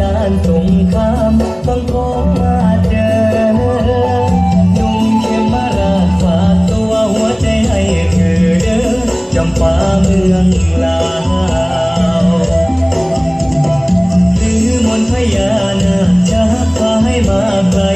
ต้องหนฟ้านบันดาลสงครามต้องขอมาเจอหนุ่มเขมราชฝากตัวหัวใจให้เธอเด้อจำปาเมืองลาวหรือมนต์พญานาคจะพาให้มาใกล้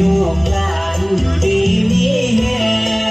ลูกหลานอยู่ดีมีแร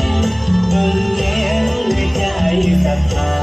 งเบิ่งแย้งด้วยใจศรัทธา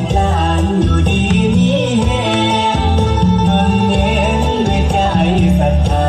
กหลานอยู่ดีมีแรงมันเน้นด้วยใจศรัทธา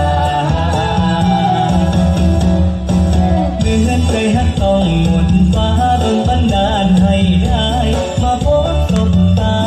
เดือนเคยฮักต้องหมุนฟ้าโดนบันดาลให้ได้ มาพบสบตา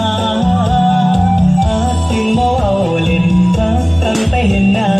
อาจจึงเอาเล่นซักตั้งแต่เห็นหน้า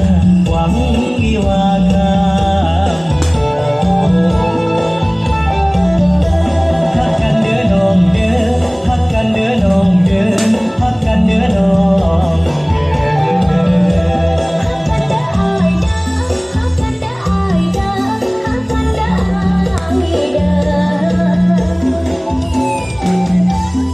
หวังวิวา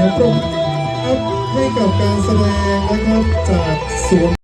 สียงปรบมือครับให้กับการแสดงนะครับจากสวน